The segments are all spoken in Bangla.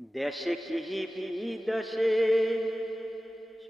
দেশে কি বিদেশে,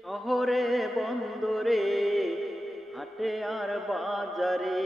শহরে, বন্দরে, হাটে আর বাজারে।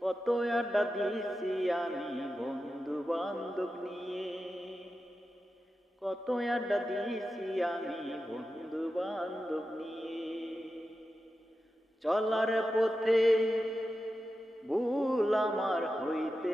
কত আড্ডা দিছি আমি বন্ধু বান্ধব নিয়ে। কত আড্ডা দিছি আমি বন্ধু বান্ধব নিয়ে। চলার পথে ভুল আমার হইতে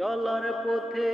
চলার পথে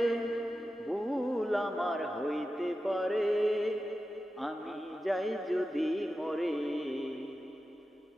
ভুল আমার হইতে পারে। আমি যাই যদি মরে,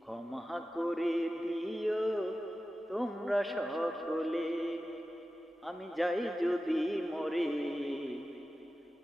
ক্ষমা করে দিও তোমরা সকলে। আমি যাই যদি মরে,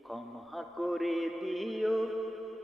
ক্ষমা করে দিও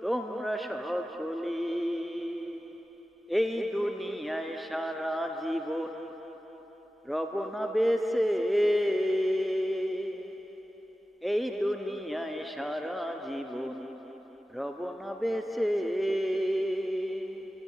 তোমরা সকলে। এই দুনিয়ায় সারা জীবন রব বেসে এই দুনিয়ায় সারা জীবন রব না বেসে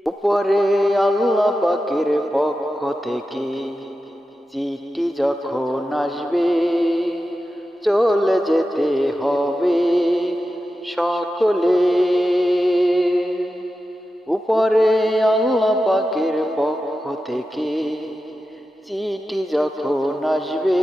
উপরে আল্লাহ পাকের পক্ষ থেকে চিঠি যখন আসবে, চলে যেতে হবে সকলে। উপরে আল্লাহ পাকের পক্ষ থেকে চিঠি যখন আসবে,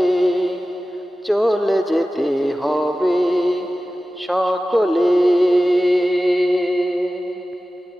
চলে যেতে হবে সকলে।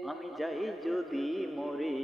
আমি যাই যদি মরে,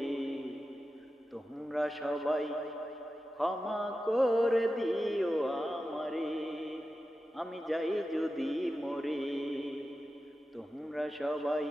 তোমরা সবাই ক্ষমা করে দিও আমারে। আমি যাই যদি মরে, তোমরা সবাই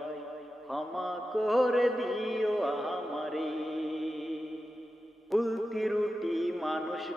ক্ষমা করে দিও আমারে।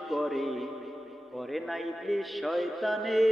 করে করে নাই শয়তানে।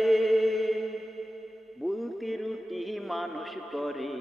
বুলতি রুটি মানুষ করে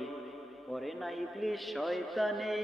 করে নাই শয়তানে।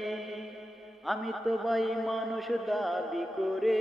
আমি তো ভাই মানুষ দাবি করে,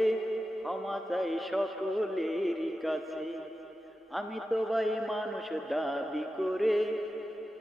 ক্ষমা চাই সকলের কাছে। আমি তো ভাই মানুষ দাবি করে,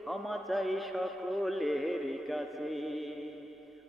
ক্ষমা চাই সকলের কাছে।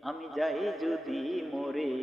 আমি যাই যদি মরে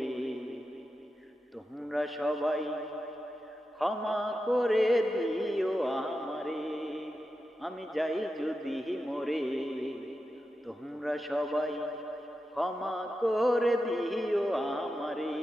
তোমরা সবাই ক্ষমা করে দিও আমারে। আমি যাই যদি মরে, তোমরা সবাই ক্ষমা করে দিও আমারে।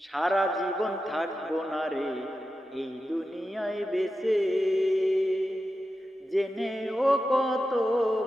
সারা জীবন থাকব না রে এই দুনিয়ায় বেঁচে। জেনে ও কত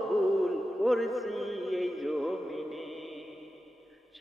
ভুল করছি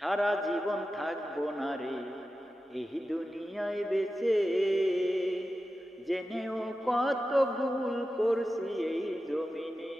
সারা জীবন থাকব না রে, এই দুনিয়ায় বেঁচে। জেনে ও কত ভুল করছি এই জমিনে,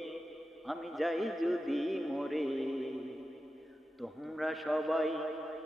আমি যাই যদি মরে। তোমরা সবাই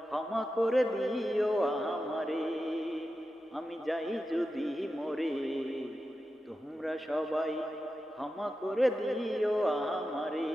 ক্ষমা করে দিও আমারে, আমি যাই যদি মরে। তোমরা সবাই ক্ষমা করে দিও আমারে।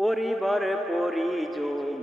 পরিবার পরিজন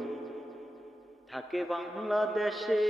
থাকে বাংলাদেশে।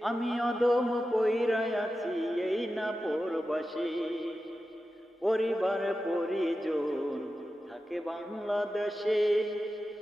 আমি অদম পইরাই আছি এই না পরবাসে পরিবার পরিজন থাকে বাংলাদেশে।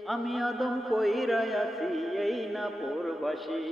আমি আদম কইরাই আছি এই না পরবাসে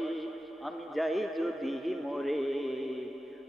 আমি যাই যদি মরে,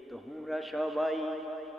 তোমরা সবাই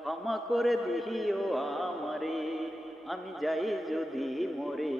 ক্ষমা করে দিও আমারে। আমি যাই যদি মরে,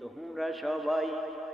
তোমরা সবাই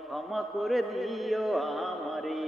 ক্ষমা করে দিও আমারে।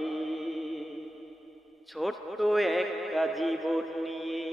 ছোট্ট একটা জীবন নিয়ে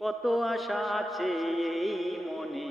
কত আশা আছে এই মনে।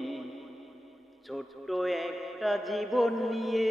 ছোট্ট একটা জীবন নিয়ে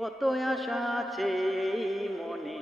কত আশা আছে এই মনে।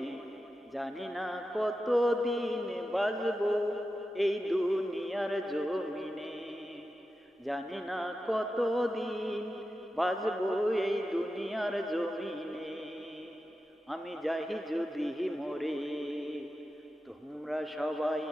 জানি না কত দিন বাজব এই দুনিয়ার জমিনে। জানি না কত দিন বাজব এই দুনিয়ার জমিনে। আমি যাই যদি মরে, তোমরা সবাই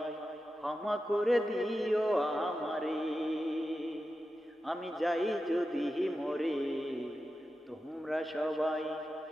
ক্ষমা করে দিও আমারে। আমি যাই যদি মরে, তোমরা সবাই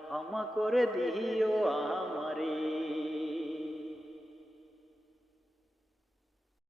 ক্ষমা করে দিও আমারে।